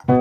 হরে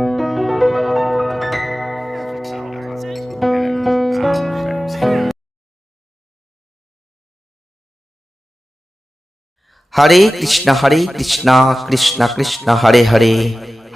কৃষ্ণ হরে কৃষ্ণ কৃষ্ণ কৃষ্ণ হরে হরে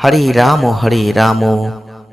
হরে রাম হরে রাম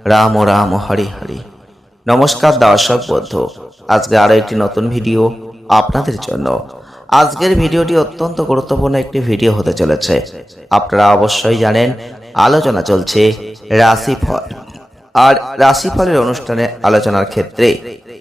রাম রাম হরে হরে নমস্কার দর্শক বন্ধু, আজকে আরও একটি নতুন ভিডিও আপনাদের জন্য। আজকের ভিডিওটি অত্যন্ত গুরুত্বপূর্ণ একটি ভিডিও হতে চলেছে। আপনারা অবশ্যই জানেন আলোচনা চলছে রাশিফল। আর রাশিফলের অনুষ্ঠানে আলোচনার ক্ষেত্রে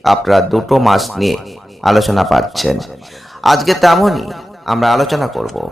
আপনারা দুটো মাস নিয়ে আলোচনা পাচ্ছেন। আজকে তেমনই আমরা আলোচনা করব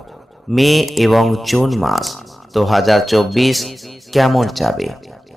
মে এবং জুন মাস। দু হাজার চব্বিশ কেমন যাবে?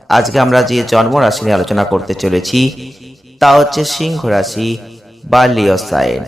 আজকে আমরা যে জন্ম রাশি নিয়ে আলোচনা করতে চলেছি, তা হচ্ছে সিংহ রাশি বা লিও সাইন।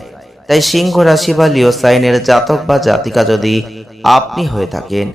তাই সিংহ রাশি বা লিও সাইনের জাতক বা জাতিকা যদি আপনি হয়ে থাকেন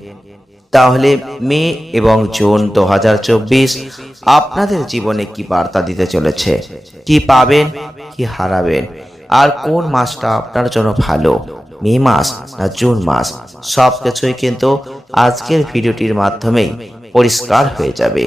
তাহলে মে এবং জুন দু হাজার চব্বিশ আপনাদের জীবনে কি বার্তা দিতে চলেছে? কি পাবেন, কি হারাবেন? আর কোন মাসটা আপনার জন্য ভালো? মে মাস না জুন মাস? সব কিছুই কিন্তু আজকের ভিডিওটির মাধ্যমেই পরিষ্কার হয়ে যাবে।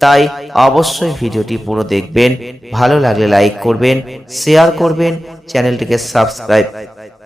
তাই অবশ্যই ভিডিওটি পুরো দেখবেন, ভালো লাগলে লাইক করবেন, শেয়ার করবেন, চ্যানেলটিকে সাবস্ক্রাইব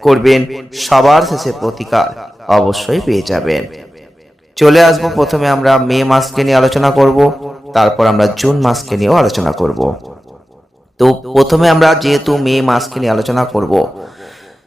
করবেন, সবার শেষে প্রতিকার অবশ্যই পেয়ে যাবেন। চলে আসব। প্রথমে আমরা মে মাসকে নিয়ে আলোচনা করব, তারপর আমরা জুন মাসকে নিয়েও আলোচনা করব। তো প্রথমে আমরা যেহেতু মে মাসকে নিয়ে আলোচনা করব,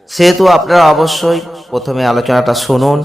সেহেতু আপনারা অবশ্যই প্রথমে আলোচনাটা শুনুন।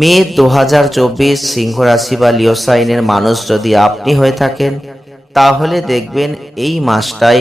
মে দু হাজার চব্বিশ সিংহ রাশি বা লিওসাইনের মানুষ যদি আপনি হয়ে থাকেন, তাহলে দেখবেন এই মাসটাই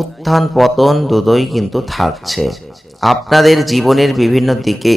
উত্থান পতন দুটোই কিন্তু থাকছে। আপনাদের জীবনের বিভিন্ন দিকে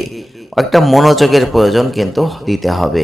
একটা মনোযোগের প্রয়োজন কিন্তু দিতে হবে।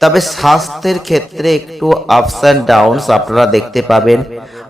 তবে স্বাস্থ্যের ক্ষেত্রে একটু আপস অ্যান্ড ডাউনস আপনারা দেখতে পাবেন।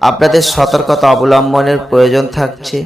আপনাদের সতর্কতা অবলম্বনের প্রয়োজন থাকছে।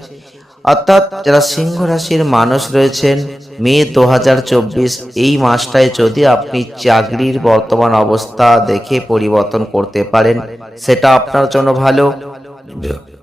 অর্থাৎ যারা সিংহ রাশির মানুষ রয়েছেন, মে দু হাজার চব্বিশ এই মাসটায় যদি আপনি চাকরির বর্তমান অবস্থা দেখে পরিবর্তন করতে পারেন, সেটা আপনার জন্য ভালো।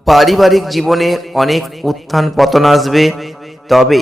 পারিবারিক জীবনে অনেক উত্থান পতন আসবে। তবে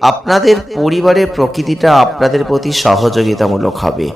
আপনাদের পরিবারের প্রকৃতিটা আপনাদের প্রতি সহযোগিতামূলক হবে।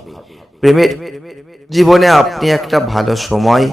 প্রেমের জীবনে আপনি একটা ভালো সময়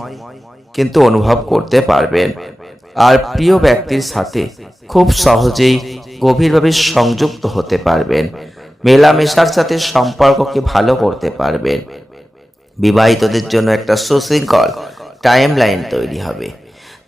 কিন্তু অনুভব করতে পারবেন। আর প্রিয় ব্যক্তির সাথে খুব সহজেই গভীরভাবে সংযুক্ত হতে পারবেন। মেলামেশার সাথে সম্পর্ককে ভালো করতে পারবেন। বিবাহিতদের জন্য একটা সুশৃঙ্খল টাইম লাইন তৈরি হবে।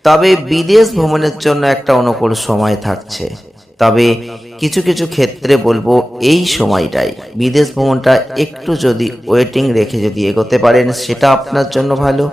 তবে বিদেশ ভ্রমণের জন্য একটা অনুকূল সময় থাকছে। তবে কিছু কিছু ক্ষেত্রে বলব এই সময়টাই। বিদেশ ভ্রমণটা একটু যদি ওয়েটিং রেখে যদি এগোতে পারেন, সেটা আপনার জন্য ভালো।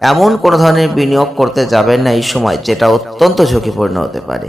এমন কোনো ধরনের বিনিয়োগ করতে যাবেন না এই সময়, যেটা অত্যন্ত ঝুঁকিপূর্ণ হতে পারে।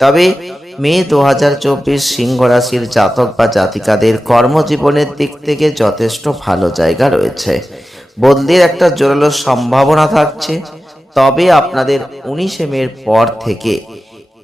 তবে মে দু হাজার চব্বিশ সিংহ রাশির জাতক বা জাতিকাদের কর্মজীবনের দিক থেকে যথেষ্ট ভালো জায়গা রয়েছে। বদলির একটা জোরালো সম্ভাবনা থাকছে। তবে আপনাদের উনিশে মের পর থেকে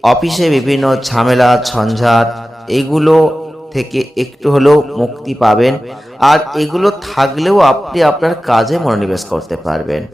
অফিসে বিভিন্ন ঝামেলা, ঝঞ্ঝাট, এগুলো থেকে একটু হলেও মুক্তি পাবেন। আর এগুলো থাকলেও আপনি আপনার কাজে মনোনিবেশ করতে পারবেন।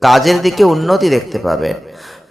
কাজের দিকে উন্নতি দেখতে পাবেন।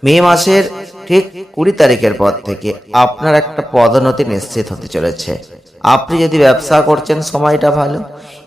মে মাসের ঠিক কুড়ি তারিখের পর থেকে আপনার একটা পদোন্নতি নিশ্চিত হতে চলেছে। আপনি যদি ব্যবসা করছেন, সময়টা ভালো।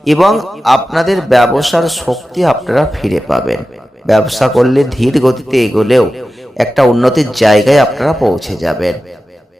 এবং আপনাদের ব্যবসার শক্তি আপনারা ফিরে পাবেন। ব্যবসা করলে ধীর গতিতে এগোলেও একটা উন্নতির জায়গায় আপনারা পৌঁছে যাবেন।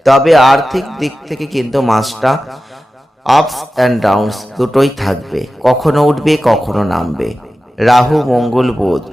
তবে আর্থিক দিক থেকে কিন্তু মাসটা আপস অ্যান্ড ডাউনস দুটোই থাকবে। কখনো উঠবে, কখনো নামবে। রাহু, মঙ্গল, বুধ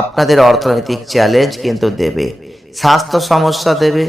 আপনাদের অর্থনৈতিক চ্যালেঞ্জ কিন্তু দেবে। স্বাস্থ্য সমস্যা দেবে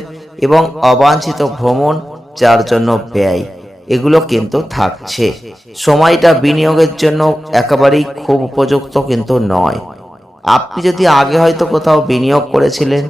এবং অবাঞ্ছিত ভ্রমণ যার জন্য ব্যয়, এগুলো কিন্তু থাকছে। সময়টা বিনিয়োগের জন্য একেবারেই খুব উপযুক্ত কিন্তু নয়। আপনি যদি আগে হয়তো কোথাও বিনিয়োগ করেছিলেন,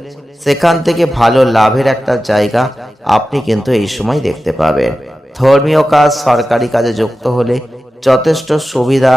সেখান থেকে ভালো লাভের একটা জায়গা আপনি কিন্তু এই সময় দেখতে পাবেন। ধর্মীয় কাজ, সরকারি কাজে যুক্ত হলে যথেষ্ট সুবিধা,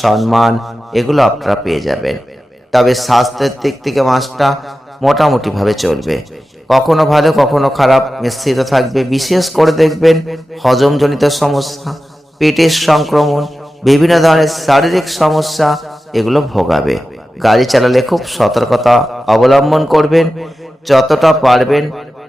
সম্মান, এগুলো আপনারা পেয়ে যাবেন। তবে স্বাস্থ্যের দিক থেকে মাসটা মোটামুটি ভাবে চলবে। কখনো ভালো, কখনো খারাপ, মিশ্রিত থাকবে। বিশেষ করে দেখবেন হজমজনিত সমস্যা, পেটের সংক্রমণ, বিভিন্ন ধরনের শারীরিক সমস্যা, এগুলো ভোগাবে। গাড়ি চালালে খুব সতর্কতা অবলম্বন করবেন, যতটা পারবেন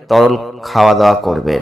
তরল খাওয়া দাওয়া করবেন।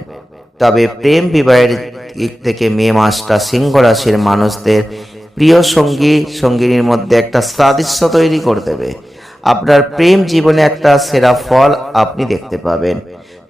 তবে প্রেম বিবাহের দিক থেকে মে মাসটা সিংহ রাশির মানুষদের প্রিয় সঙ্গী, সঙ্গিনীর মধ্যে একটা সাদৃশ্য তৈরি করে দেবে। আপনার প্রেম জীবনে একটা সেরা ফল আপনি দেখতে পাবেন।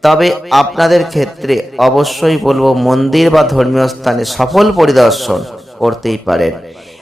তবে আপনাদের ক্ষেত্রে অবশ্যই বলব মন্দির বা ধর্মীয় স্থানে সফল পরিদর্শন করতেই পারেন।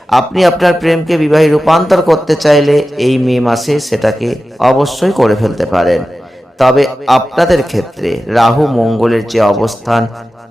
আপনি আপনার প্রেমকে বিবাহে রূপান্তর করতে চাইলে এই মে মাসে সেটাকে অবশ্যই করে ফেলতে পারেন। তবে আপনাদের ক্ষেত্রে রাহু, মঙ্গলের যে অবস্থান,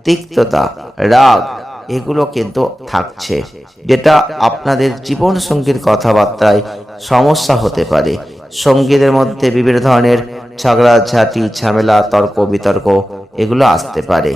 তিক্ততা, রাগ, এগুলো কিন্তু থাকছে, যেটা আপনাদের জীবন সঙ্গীর কথাবার্তায় সমস্যা হতে পারে। সঙ্গীদের মধ্যে বিভিন্ন ধরনের ঝগড়া ঝাঁটি ঝামেলা, তর্ক, বিতর্ক, এগুলো আসতে পারে।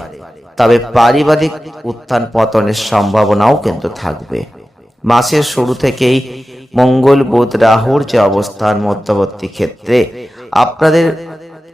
তবে পারিবারিক উত্থান পতনের সম্ভাবনাও কিন্তু থাকবে। মাসের শুরু থেকেই মঙ্গল বুধ রাহুর যে অবস্থান মধ্যবর্তী ক্ষেত্রে, আপনাদের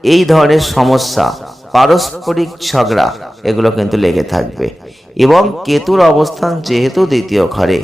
এই ধরনের সমস্যা, পারস্পরিক ঝগড়া, এগুলো কিন্তু লেগে থাকবে। এবং কেতুর অবস্থান যেহেতু দ্বিতীয় ঘরে,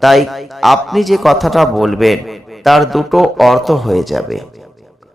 তাই আপনি যে কথাটা বলবেন, তার দুটো অর্থ হয়ে যাবে।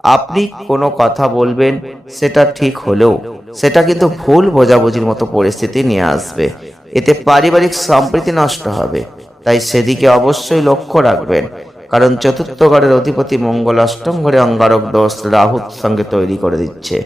আপনি কোনো কথা বলবেন, সেটা ঠিক হলেও, সেটা কিন্তু ভুল বোঝাবুঝির মতো পরিস্থিতি নিয়ে আসবে। এতে পারিবারিক সম্প্রীতি নষ্ট হবে। তাই সেদিকে অবশ্যই লক্ষ্য রাখবেন। কারণ চতুর্থ ঘরের অধিপতি মঙ্গল অষ্টম ঘরে অঙ্গারক দোষ রাহুর সঙ্গে তৈরি করে দিচ্ছে।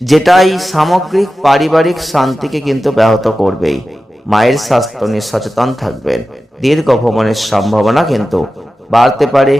যেটাই সামগ্রিক পারিবারিক শান্তিকে কিন্তু ব্যাহত করবেই। মায়ের স্বাস্থ্য নিয়ে সচেতন থাকবেন। দীর্ঘ ভ্রমণের সম্ভাবনা কিন্তু বাড়তে পারে,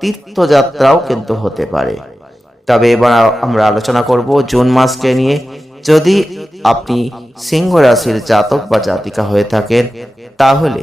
তীর্থযাত্রাও কিন্তু হতে পারে। তবে এবার আমরা আলোচনা করব জুন মাসকে নিয়ে। যদি আপনি সিংহ রাশির জাতক বা জাতিকা হয়ে থাকেন, তাহলে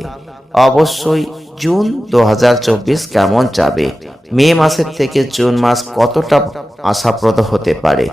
অবশ্যই জুন দু হাজার চব্বিশ কেমন যাবে? মে মাসের থেকে জুন মাস কতটা আশাপ্রদ হতে পারে?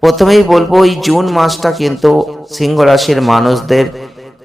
প্রথমেই বলব, এই জুন মাসটা কিন্তু সিংহ রাশির মানুষদের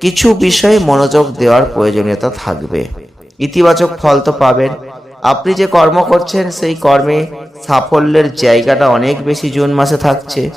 কিছু বিষয়ে মনোযোগ দেওয়ার প্রয়োজনীয়তা থাকবে। ইতিবাচক ফল তো পাবেন। আপনি যে কর্ম করছেন, সেই কর্মে সাফল্যের জায়গাটা অনেক বেশি জুন মাসে থাকছে।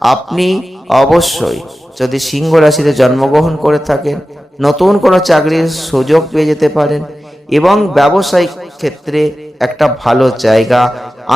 আপনি অবশ্যই যদি সিংহ রাশিতে জন্মগ্রহণ করে থাকেন, নতুন কোনো চাকরির সুযোগ পেয়ে যেতে পারেন এবং ব্যবসায়িক ক্ষেত্রে একটা ভালো জায়গা,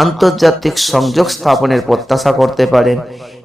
আন্তর্জাতিক সংযোগ স্থাপনের প্রত্যাশা করতে পারেন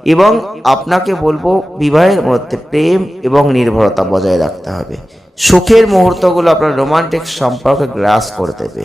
এবং আপনাকে বলব বিবাহের মধ্যে প্রেম এবং নির্ভরতা বজায় রাখতে হবে। সুখের মুহূর্তগুলো আপনার রোমান্টিক সম্পর্কে গ্রাস করে দেবে।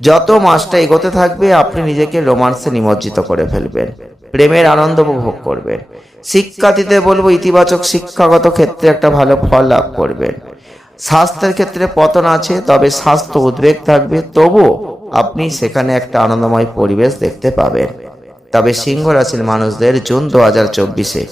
যত মাসটা এগোতে থাকবে, আপনি নিজেকে রোমান্সে নিমজ্জিত করে ফেলবেন, প্রেমের আনন্দ উপভোগ করবেন। শিক্ষার্থীদের বলব, ইতিবাচক শিক্ষাগত ক্ষেত্রে একটা ভালো ফল লাভ করবেন। স্বাস্থ্যের ক্ষেত্রে পতন আছে, তবে স্বাস্থ্য উদ্বেগ থাকবে, তবুও আপনি সেখানে একটা আনন্দময় পরিবেশ দেখতে পাবেন। তবে সিংহ রাশির মানুষদের জুন দু হাজার চব্বিশে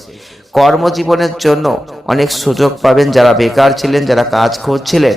কর্মজীবনের জন্য অনেক সুযোগ পাবেন, যারা বেকার ছিলেন, যারা কাজ করছিলেন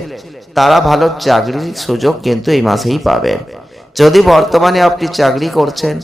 তারা ভালো চাকরির সুযোগ কিন্তু এই মাসেই পাবেন যদি বর্তমানে আপনি চাকরি করছেন,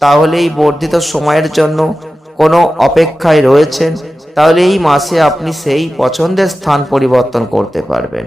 তাহলে এই বর্ধিত সময়ের জন্য কোনো অপেক্ষায় রয়েছেন, তাহলে এই মাসে আপনি সেই পছন্দের স্থান পরিবর্তন করতে পারবেন।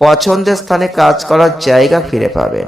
পছন্দের স্থানে কাজ করার জায়গা ফিরে পাবেন।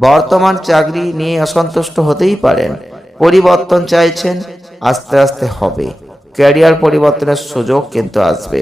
বর্তমান চাকরি নিয়ে অসন্তুষ্ট হতেই পারেন। পরিবর্তন চাইছেন, আস্তে আস্তে হবে। ক্যারিয়ার পরিবর্তনের সুযোগ কিন্তু আসবে।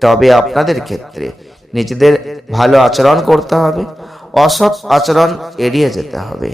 তবে আপনাদের ক্ষেত্রে নিজেদের ভালো আচরণ করতে হবে, অসৎ আচরণ এড়িয়ে যেতে হবে।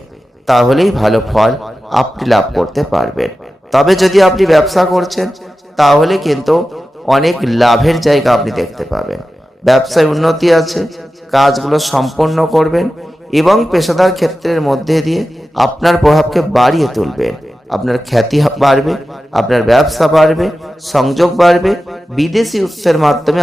তাহলেই ভালো ফল আপনি লাভ করতে পারবেন। তবে যদি আপনি ব্যবসা করছেন, তাহলে কিন্তু অনেক লাভের জায়গা আপনি দেখতে পাবেন। ব্যবসায় উন্নতি আছে, কাজগুলো সম্পন্ন করবেন এবং পেশাদার ক্ষেত্রের মধ্যে দিয়ে আপনার প্রভাবকে বাড়িয়ে তুলবেন। আপনার খ্যাতি বাড়বে, আপনার ব্যবসা বাড়বে, সংযোগ বাড়বে, বিদেশি উৎসের মাধ্যমে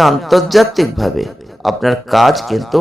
আন্তর্জাতিকভাবে আপনার কাজ কিন্তু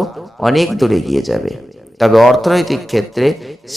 অনেক দূরে গিয়ে যাবে। তবে অর্থনৈতিক ক্ষেত্রে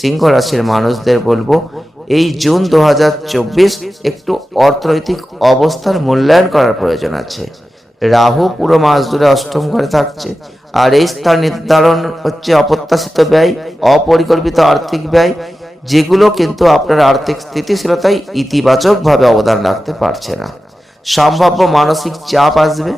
সিংহ রাশির মানুষদের বলব, এই জুন দু একটু অর্থনৈতিক অবস্থার মূল্যায়ন করার প্রয়োজন আছে। রাহু পুরো মাস ধরে অষ্টম ঘরে থাকছে, আর এই স্থান নির্ধারণ হচ্ছে অপ্রত্যাশিত ব্যয়, অপরিকল্পিত আর্থিক ব্যয়, যেগুলো কিন্তু আপনার আর্থিক স্থিতিশীলতায় ইতিবাচকভাবে অবদান রাখতে পারছে না। সম্ভাব্য মানসিক চাপ আসবে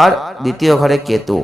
আর দ্বিতীয় ঘরে কেতু।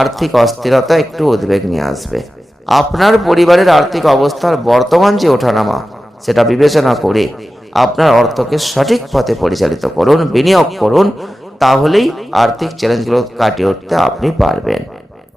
আর্থিক অস্থিরতা একটু উদ্বেগ নিয়ে আসবে। আপনার পরিবারের আর্থিক অবস্থার বর্তমান যে ওঠানামা, সেটা বিবেচনা করে আপনার অর্থকে সঠিক পথে পরিচালিত করুন, বিনিয়োগ করুন, তাহলেই আর্থিক চ্যালেঞ্জগুলো কাটিয়ে উঠতে আপনি পারবেন।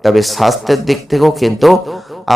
তবে স্বাস্থ্যের দিক থেকেও কিন্তু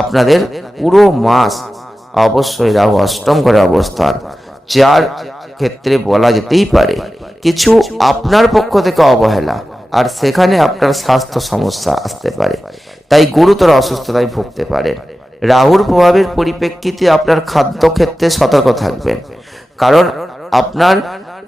আপনাদের পুরো মাস অবশ্যই রাহু অষ্টম ঘরে অবস্থান, যার ক্ষেত্রে বলা যেতেই পারে। কিছু আপনার পক্ষ থেকে অবহেলা আর সেখানে আপনার স্বাস্থ্য সমস্যা আসতে পারে। তাই গুরুতর অসুস্থতায় ভুগতে পারেন। রাহুর প্রভাবের পরিপ্রেক্ষিতে আপনার খাদ্য ক্ষেত্রে সতর্ক থাকবেন। কারণ আপনার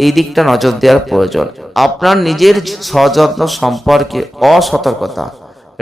এই দিকটা নজর দেওয়ার প্রয়োজন। আপনার নিজের সযত্ন সম্পর্কে অসতর্কতা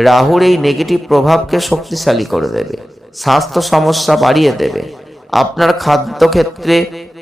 রাহুর এই নেগেটিভ প্রভাবকে শক্তিশালী করে দেবে। স্বাস্থ্য সমস্যা বাড়িয়ে দেবে। আপনার খাদ্য ক্ষেত্রে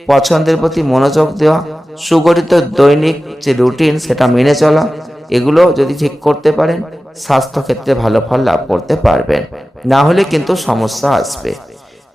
পছন্দের প্রতি মনোযোগ দেওয়া, সুগঠিত দৈনিক যে রুটিন সেটা মেনে চলা এগুলো যদি ঠিক করতে পারেন স্বাস্থ্য ক্ষেত্রে ভালো ফল লাভ করতে পারবেন। না হলে কিন্তু সমস্যা আসবে।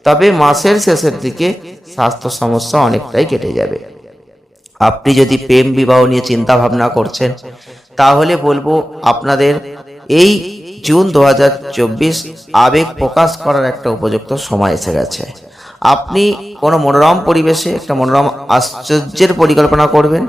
তবে মাসের শেষের দিকে স্বাস্থ্য সমস্যা অনেকটাই কেটে যাবে। আপনি যদি প্রেম বিবাহ নিয়ে চিন্তা ভাবনা করছেন, তাহলে বলব আপনাদের এই জুন দু হাজার চব্বিশ আবেগ প্রকাশ করার একটা উপযুক্ত সময় এসে গেছে। আপনি কোনো মনোরম পরিবেশে, একটা মনোরম আশ্চর্যের পরিকল্পনা করবেন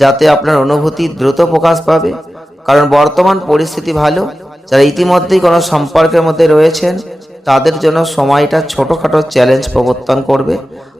যাতে আপনার অনুভূতি দ্রুত প্রকাশ পাবে। কারণ বর্তমান পরিস্থিতি ভালো, যারা ইতিমধ্যেই কোনো সম্পর্কের মধ্যে রয়েছেন, তাদের জন্য সময়টা ছোটোখাটো চ্যালেঞ্জ প্রবর্তন করবে।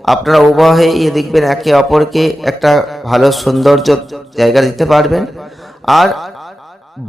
আপনারা উভয়ে দেখবেন একে অপরকে একটা ভালো সৌন্দর্য জায়গা দিতে পারবেন। আর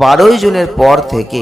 বারোই জুনের পর থেকে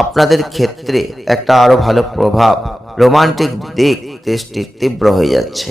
আপনাদের ক্ষেত্রে একটা আরও ভালো প্রভাব রোমান্টিক দিক দৃষ্টি তীব্র হয়ে যাচ্ছে।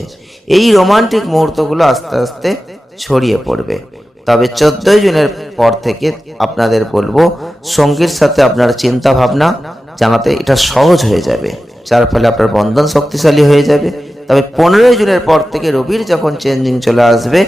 এই রোমান্টিক মুহূর্তগুলো আস্তে আস্তে ছড়িয়ে পড়বে। তবে চোদ্দই জুনের পর থেকে আপনাদের বলব, সঙ্গীর সাথে আপনার চিন্তা ভাবনা জানাতে এটা সহজ হয়ে যাবে। যার ফলে আপনার বন্ধন শক্তিশালী হয়ে যাবে। তবে পনেরোই জুনের পর থেকে রবির যখন চেঞ্জিং চলে আসবে,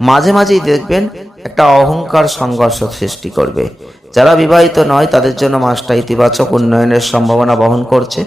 মাঝে মাঝেই দেখবেন একটা অহংকার সংঘর্ষ সৃষ্টি করবে। যারা বিবাহিত নয়, তাদের জন্য মাসটা ইতিবাচক উন্নয়নের সম্ভাবনা বহন করছে।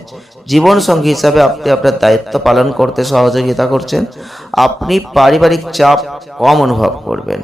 জীবন সঙ্গী হিসাবে আপনি আপনার দায়িত্ব পালন করতে সহযোগিতা করছেন। আপনি পারিবারিক চাপ কম অনুভব করবেন।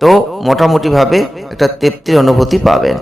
তো মোটামুটিভাবে একটা তৃপ্তির অনুভূতি পাবেন।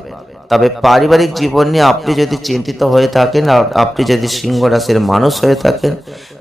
তবে পারিবারিক জীবন নিয়ে আপনি যদি চিন্তিত হয়ে থাকেন আর আপনি যদি সিংহ রাশির মানুষ হয়ে থাকেন,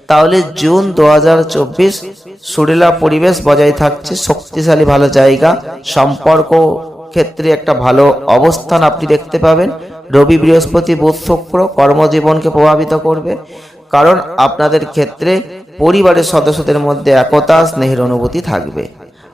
তাহলে জুন দু হাজার চব্বিশ সুরেলা পরিবেশ বজায় থাকছে। শক্তিশালী ভালো জায়গা, সম্পর্ক ক্ষেত্রে একটা ভালো অবস্থান আপনি দেখতে পাবেন। রবি বৃহস্পতি, বুধ শুক্র কর্মজীবনকে প্রভাবিত করবে। কারণ আপনাদের ক্ষেত্রে পরিবারের সদস্যদের মধ্যে একতা, স্নেহের অনুভূতি থাকবে।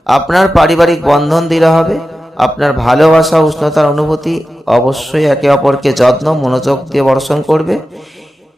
আপনার পারিবারিক বন্ধন দৃঢ় হবে। আপনার ভালোবাসা, উষ্ণতার অনুভূতি অবশ্যই একে অপরকে যত্ন, মনোযোগ দিয়ে বর্ষণ করবে।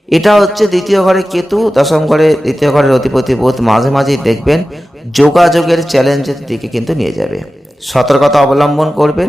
এটা হচ্ছে দ্বিতীয় ঘরে কেতু, দশম ঘরে, দ্বিতীয় ঘরের অধিপতি বোধ। মাঝে মাঝেই দেখবেন যোগাযোগের চ্যালেঞ্জের দিকে কিন্তু নিয়ে যাবে। সতর্কতা অবলম্বন করবেন,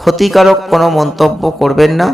ক্ষতিকারক কোনো মন্তব্য করবেন না,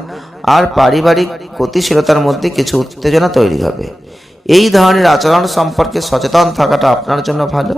আর পারিবারিক গতিশীলতার মধ্যে কিছু উত্তেজনা তৈরি হবে। এই ধরনের আচরণ সম্পর্কে সচেতন থাকাটা আপনার জন্য ভালো।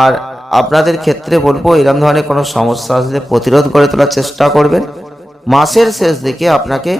আর আপনাদের ক্ষেত্রে বলব, এরকম ধরনের কোনো সমস্যা আসলে প্রতিরোধ গড়ে তোলার চেষ্টা করবেন। মাসের শেষ দিকে আপনাকে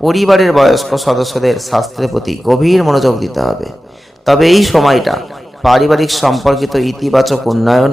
পরিবারের বয়স্ক সদস্যদের স্বাস্থ্যের প্রতি গভীর মনোযোগ দিতে হবে। তবে এই সময়টা পারিবারিক সম্পর্কিত ইতিবাচক উন্নয়ন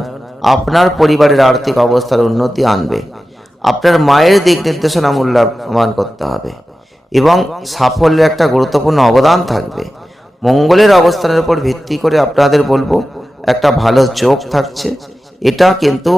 আপনার পরিবারের আর্থিক অবস্থার উন্নতি আনবে। আপনার মায়ের দিক নির্দেশনা মূল্যবান করতে হবে এবং সাফল্যের একটা গুরুত্বপূর্ণ অবদান থাকবে। মঙ্গলের অবস্থানের উপর ভিত্তি করে আপনাদের বলব, একটা ভালো যোগ থাকছে। এটা কিন্তু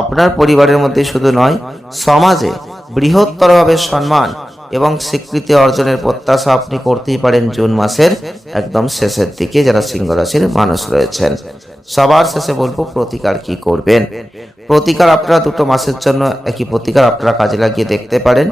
আপনার পরিবারের মধ্যে শুধু নয়, সমাজে বৃহত্তরভাবে সম্মান এবং স্বীকৃতি অর্জনের প্রত্যাশা আপনি করতেই পারেন জুন মাসের একদম শেষের দিকে যারা সিংহ রাশির মানুষ রয়েছেন। সবার শেষে বলব প্রতিকার কি করবেন? প্রতিকার আপনারা দুটো মাসের জন্য একই প্রতিকার আপনারা কাজে লাগিয়ে দেখতে পারেন।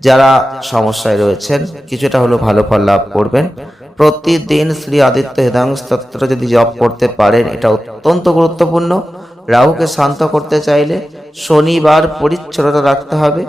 যারা সমস্যায় রয়েছেন, কিছুটা হলো ভালো ফল লাভ করবেন। প্রতিদিন শ্রী আদিত্য হৃদয় স্তোত্র যদি জপ করতে পারেন, এটা অত্যন্ত গুরুত্বপূর্ণ। রাহুকে শান্ত করতে চাইলে শনিবার পরিচ্ছন্নতা রাখতে হবে।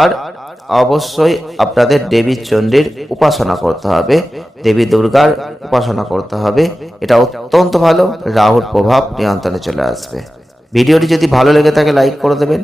আর অবশ্যই আপনাদের দেবী চণ্ডীর উপাসনা করতে হবে, দেবী দুর্গার উপাসনা করতে হবে। এটা অত্যন্ত ভালো, রাহুর প্রভাব নিয়ন্ত্রণে চলে আসবে। ভিডিওটি যদি ভালো লেগে থাকে, লাইক করে দেবেন,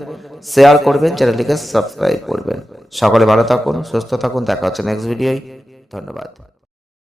শেয়ার করবেন, চ্যানেলটিকে সাবস্ক্রাইব করবেন। সকলে ভালো থাকুন, সুস্থ থাকুন, দেখা হচ্ছে নেক্সট ভিডিওয় ধন্যবাদ।